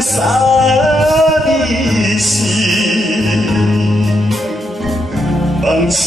Silence. 往事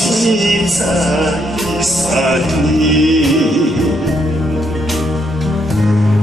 在山里，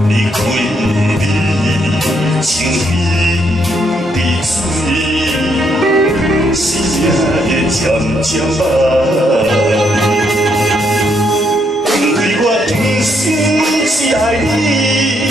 离开你，像离水，心爱的渐渐冷。因为我的心只爱你。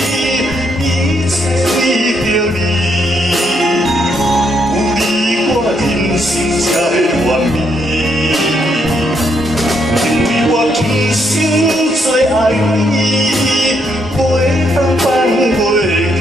心才完美，因为我今生最爱你，袂当放袂记。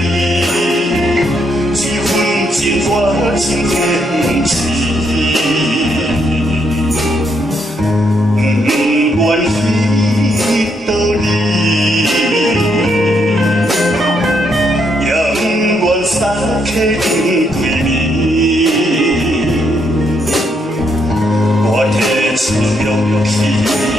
这份情我真坚持，不管天道理，也不管。这勇气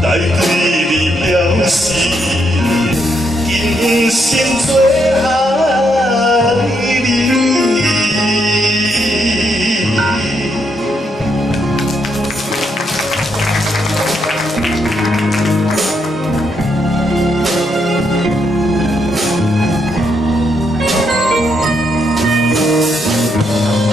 来对你表示用心做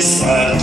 三，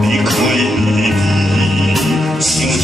离开你，想起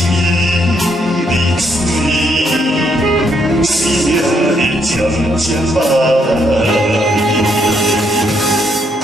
你嘴，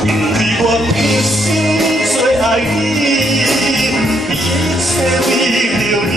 因为我爱你，一切为你，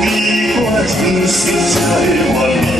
你我生才会完美。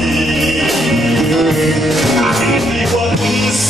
今世我情深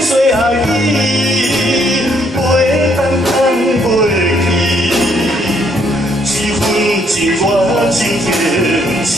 醉爱你不会等等过这份情我真坚持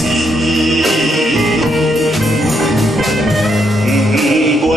不管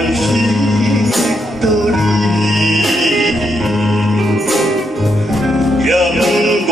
也不管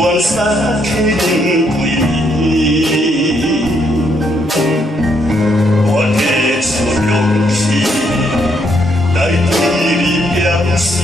是，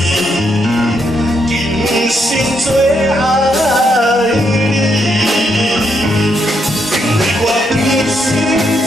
今生最爱你，因为我今生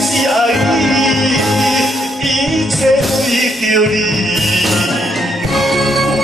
只爱你，一切为着你。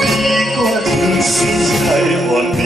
你我今生才完美，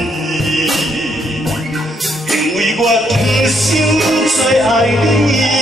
因为我今生最爱你。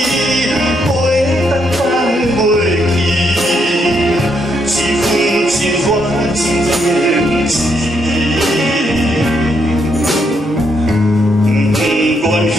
欢喜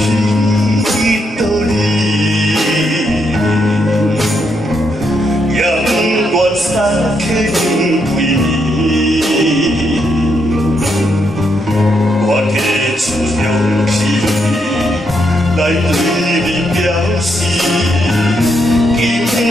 多你我拿出勇气来对你表示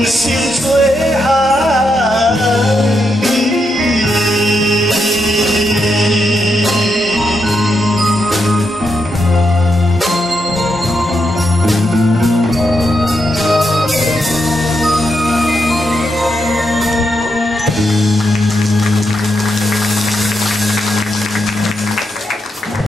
心最汉